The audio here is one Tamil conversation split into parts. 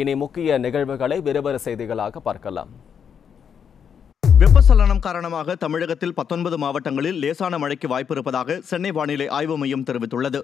இனி முக்கிய நிகழ்வுகளை விறுவிறு செய்திகளாக பார்க்கலாம். வெப்பச்சலனம் காரணமாக தமிழகத்தில் பத்தொன்பது மாவட்டங்களில் லேசான மழைக்கு வாய்ப்பு இருப்பதாக சென்னை வானிலை ஆய்வு மையம் தெரிவித்துள்ளது.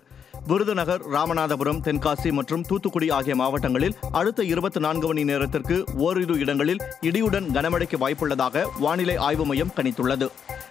விருதுநகர் ராமநாதபுரம் தென்காசி மற்றும் தூத்துக்குடி ஆகிய மாவட்டங்களில் அடுத்த இருபத்தி நான்கு மணி நேரத்திற்கு ஓரிரு இடங்களில் இடியுடன் கனமழைக்கு வாய்ப்புள்ளதாக வானிலை ஆய்வு மையம் கணித்துள்ளது.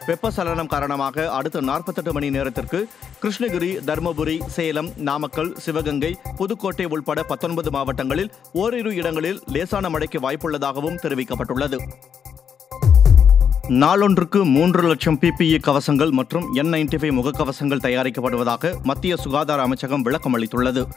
வெப்பசலனம் காரணமாக அடுத்த நாற்பத்தெட்டு மணி நேரத்திற்கு கிருஷ்ணகிரி தருமபுரி சேலம் நாமக்கல் சிவகங்கை புதுக்கோட்டை உள்பட பத்தொன்பது மாவட்டங்களில் ஓரிரு இடங்களில் லேசான மழைக்கு வாய்ப்புள்ளதாகவும் தெரிவிக்கப்பட்டுள்ளது. நாளொன்றுக்கு மூன்று லட்சம் பிபிஇ கவசங்கள் மற்றும் என் நைன்டி ஃபைவ் முகக்கவசங்கள் தயாரிக்கப்படுவதாக மத்திய சுகாதார அமைச்சகம் விளக்கம் அளித்துள்ளது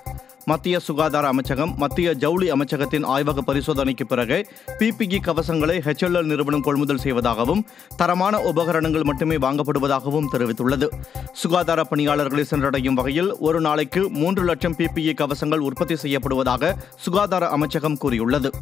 மத்திய சுகாதார அமைச்சகம் மத்திய ஜவுளி அமைச்சகத்தின் ஆய்வக பரிசோதனைக்கு பிறகு பிபிஇ கவசங்களை ஹெச்எல்எல் நிறுவனம் கொள்முதல் செய்வதாகவும் தரமான உபகரணங்கள் மட்டுமே வாங்கப்படுவதாகவும் தெரிவித்துள்ளது. சுகாதார பணியாளர்களை சென்றடையும் வகையில் ஒரு நாளைக்கு மூன்று லட்சம் பிபிஇ கவசங்கள் உற்பத்தி செய்யப்படுவதாக சுகாதார அமைச்சகம் கூறியுள்ளது.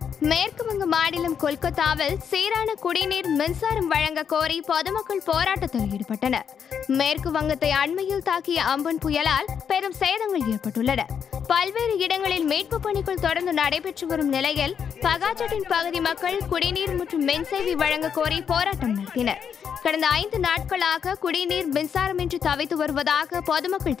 மேற்கு வங்க மாநிலம் கொல்கத்தாவில் சீரான குடிநீர் மின்சாரம் வழங்க கோரி பொதுமக்கள் போராட்டத்தில் ஈடுபட்டனர். மேற்கு வங்கத்தை அண்மையில் தாக்கிய அம்பன் புயலால் பெரும் சேதங்கள் ஏற்பட்டுள்ளன. பல்வேறு இடங்களில் மீட்பு பணிகள் தொடர்ந்து நடைபெற்று வரும் நிலையில் பகாச்சட்டின் பகுதி மக்கள் குடிநீர் மற்றும் மின்சேவை வழங்க கோரி போராட்டம் நடத்தினர். கடந்த ஐந்து நாட்களாக குடிநீர் மின்சாரமின்றி தவித்து வருவதாக பொதுமக்கள்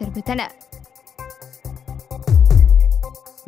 தெரிவித்தனர்.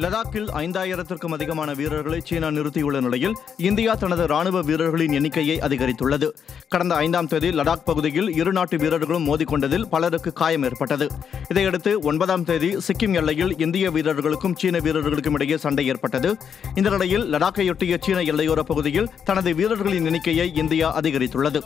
லடாக்கில் ஐந்தாயிரத்திற்கும் அதிகமான வீரர்களை சீனா நிறுத்தியுள்ள நிலையில் இந்தியா தனது ராணுவ வீரர்களின் எண்ணிக்கையை அதிகரித்துள்ளது. கடந்த ஐந்தாம் தேதி லடாக் பகுதியில் இரு நாட்டு வீரர்களும் மோதிக்கொண்டதில் பலருக்கு காயம் ஏற்பட்டது. இதையடுத்து ஒன்பதாம் தேதி சிக்கிம் எல்லையில் இந்திய வீரர்களுக்கும் சீன வீரர்களுக்கும் இடையே சண்டை ஏற்பட்டது. இந்த நிலையில் லடாக்கையொட்டிய சீன எல்லையோர பகுதியில் தனது வீரர்களின் எண்ணிக்கையை இந்தியா அதிகரித்துள்ளது.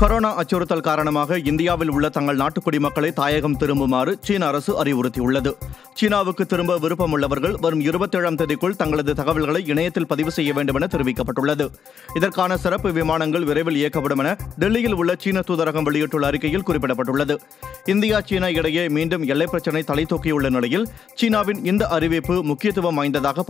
கொரோனா அச்சுறுத்தல் காரணமாக இந்தியாவில் உள்ள தங்கள் நாட்டு குடிமக்களை தாயகம் திரும்புமாறு சீன அரசு அறிவுறுத்தியுள்ளது. சீனாவுக்கு திரும்ப விருப்பம் உள்ளவர்கள் வரும் இருபத்தேழாம் தேதிக்குள் தங்களது தகவல்களை இணையத்தில் பதிவு செய்ய வேண்டும் என தெரிவிக்கப்பட்டுள்ளது. இதற்கான சிறப்பு விமானங்கள் விரைவில் இயக்கப்படும் என டெல்லியில் உள்ள சீன தூதரகம் வெளியிட்டுள்ள அறிக்கையில் குறிப்பிடப்பட்டுள்ளது. இந்தியா சீனா இடையே மீண்டும் எல்லை பிரச்சினை தலை தூக்கியுள்ள நிலையில் சீனாவின் இந்த அறிவிப்பு முக்கியத்துவம் வாய்ந்ததாக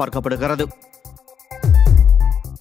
பார்க்கப்படுகிறது.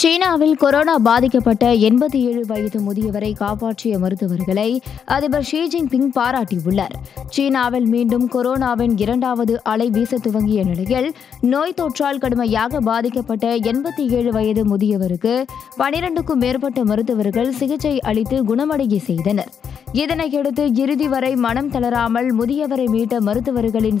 சீனாவில் கொரோனா பாதிக்கப்பட்ட எண்பத்தி ஏழு வயது முதியவரை காப்பாற்றிய மருத்துவர்களை அதிபர் ஷி ஜின்பிங் பாராட்டியுள்ளார். சீனாவில் மீண்டும் கொரோனாவின் இரண்டாவது அலை வீச துவங்கிய நிலையில் நோய் தொற்றால் கடுமையாக பாதிக்கப்பட்ட எண்பத்தி ஏழு வயது முதியவருக்கு பனிரெண்டுக்கும் மேற்பட்ட மருத்துவர்கள் சிகிச்சை அளித்து குணமடைய செய்தனர். இதனையடுத்து இறுதி வரை மனம் தளராமல் முதியவரை மீட்ட மருத்துவர்களின்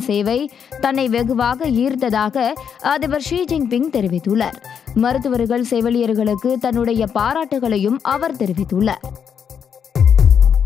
சேவை தன்னை வெகுவாக ஈர்த்ததாக அதிபர் ஷி ஜின்பிங் தெரிவித்துள்ளார். மருத்துவர்கள் செவிலியர்களுக்கு தன்னுடைய பாராட்டுகளையும் அவர் தெரிவித்துள்ளார்.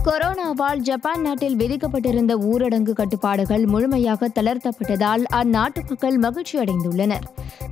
கொரோனாவால் ஜப்பான் நாட்டில் விதிக்கப்பட்டிருந்த ஊரடங்கு கட்டுப்பாடுகள் முழுமையாக தளர்த்தப்பட்டதால் அந்நாட்டு மக்கள் மகிழ்ச்சி அடைந்துள்ளனர்.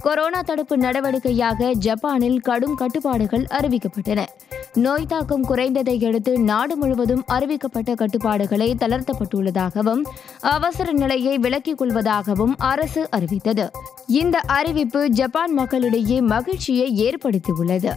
கொரோனா தடுப்பு நடவடிக்கையாக ஜப்பானில் கடும் கட்டுப்பாடுகள் அறிவிக்கப்பட்டன. நோய் தாக்கம் குறைந்ததை அடுத்து நாடு முழுவதும் அறிவிக்கப்பட்ட கட்டுப்பாடுகளை தளர்த்தப்பட்டுள்ளதாகவும் அவசர நிலையை விலக்கிக் கொள்வதாகவும் அரசு அறிவித்தது. இந்த அறிவிப்பு ஜப்பான் மக்களிடையே மகிழ்ச்சியை ஏற்படுத்தியுள்ளது.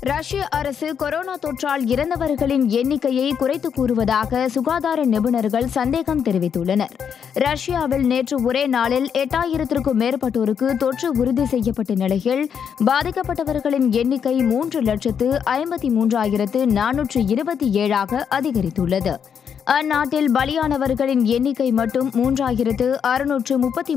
ரஷ்ய அரசு கொரோனா தொற்றால் இறந்தவர்களின் எண்ணிக்கையை குறைத்து கூறுவதாக சுகாதார நிபுணர்கள் சந்தேகம் தெரிவித்துள்ளனர். ரஷ்யாவில் நேற்று ஒரே நாளில் எட்டாயிரத்திற்கும் மேற்பட்டோருக்கு தொற்று உறுதி செய்யப்பட்ட நிலையில் பாதிக்கப்பட்டவர்களின் எண்ணிக்கை மூன்று லட்சத்து ஐம்பத்தி மூன்றாயிரத்து நானூற்று இருபத்தி ஏழாக அதிகரித்துள்ளது. அந்நாட்டில் பலியானவர்களின் எண்ணிக்கை மட்டும் மூன்றாயிரத்து அறுநூற்று முப்பத்தி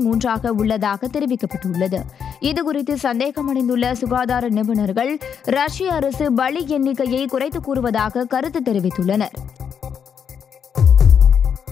மூன்றாக உள்ளதாக தெரிவிக்கப்பட்டுள்ளது. இதுகுறித்து சந்தேகமடைந்துள்ள சுகாதார நிபுணர்கள் ரஷ்ய அரசு பலி எண்ணிக்கையை குறைத்து கூறுவதாக கருத்து தெரிவித்துள்ளனர்.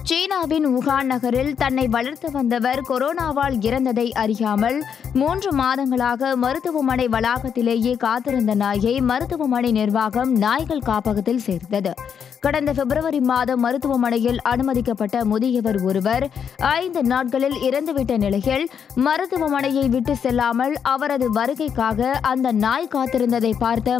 சீனாவின் உகான் நகரில் தன்னை வளர்த்து வந்தவர் கொரோனாவால் இறந்ததை அறியாமல் மூன்று மாதங்களாக மருத்துவமனை வளாகத்திலேயே காத்திருந்த நாயை மருத்துவமனை நிர்வாகம் நாய்கள் காப்பகத்தில் சேர்த்தது. கடந்த பிப்ரவரி மாதம் மருத்துவமனையில் அனுமதிக்கப்பட்ட முதியவர் ஒருவர் ஐந்து நாட்களில் இறந்துவிட்ட நிலையில் மருத்துவமனையை விட்டு செல்லாமல் அவரது வருகைக்காக அந்த நாய் காத்திருந்ததை பார்த்த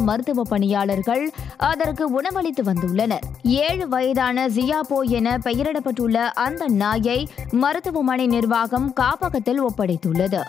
மருத்துவ பணியாளர்கள் அதற்கு உணவளித்து வந்துள்ளனர். ஏழு வயதான ஜியாபோ என பெயரிடப்பட்ட பெயரிடப்பட்டுள்ள அந்த நாயை மருத்துவமனை நிர்வாகம் காப்பகத்தில் ஒப்படைத்துள்ளது.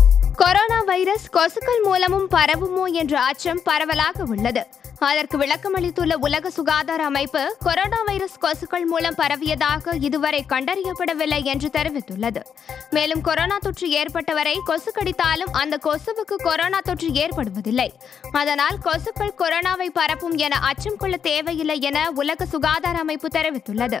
கொரோனா வைரஸ் கொசுக்கள் மூலமும் பரவுமோ என்ற அச்சம் பரவலாக உள்ளது. அதற்கு விளக்கமளித்துள்ள உலக சுகாதார அமைப்பு கொரோனா வைரஸ் கொசுக்கள் மூலம் பரவியதாக இதுவரை கண்டறியப்படவில்லை என்று தெரிவித்துள்ளது. மேலும் கொரோனா தொற்று ஏற்பட்டவரை கொசு கடித்தாலும் அந்த கொசுவுக்கு கொரோனா தொற்று ஏற்படுவதில்லை. அதனால் கொசுக்கள் கொரோனாவை பரப்பும் என அச்சம் கொள்ள தேவையில்லை என உலக சுகாதார அமைப்பு தெரிவித்துள்ளது.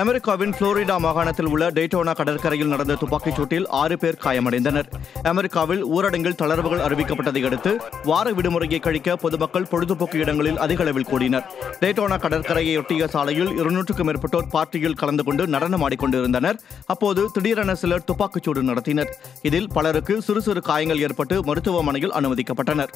அமெரிக்காவின் புளோரிடா மாகாணத்தில் உள்ள டேட்டோனா கடற்கரையில் நடந்த துப்பாக்கிச் சூட்டில் ஆறு பேர் காயமடைந்தனர். அமெரிக்காவில் ஊரடங்கில் தளர்வுகள் அறிவிக்கப்பட்டதை அடுத்து வார விடுமுறையை கழிக்க பொதுமக்கள் பொழுதுபோக்கு இடங்களில் அதிக அளவில் கூடினர். டேட்டோனா கடற்கரையொட்டிய சாலையில் இருநூற்றுக்கும் மேற்பட்டோர் பார்ட்டியில் கலந்து கொண்டு நடனம் ஆடிக்கொண்டிருந்தனர். அப்போது திடீரென சிலர் துப்பாக்கிச்சூடு நடத்தினர். இதில் பலருக்கு சிறு சிறு காயங்கள் ஏற்பட்டு மருத்துவமனையில் அனுமதிக்கப்பட்டனர்.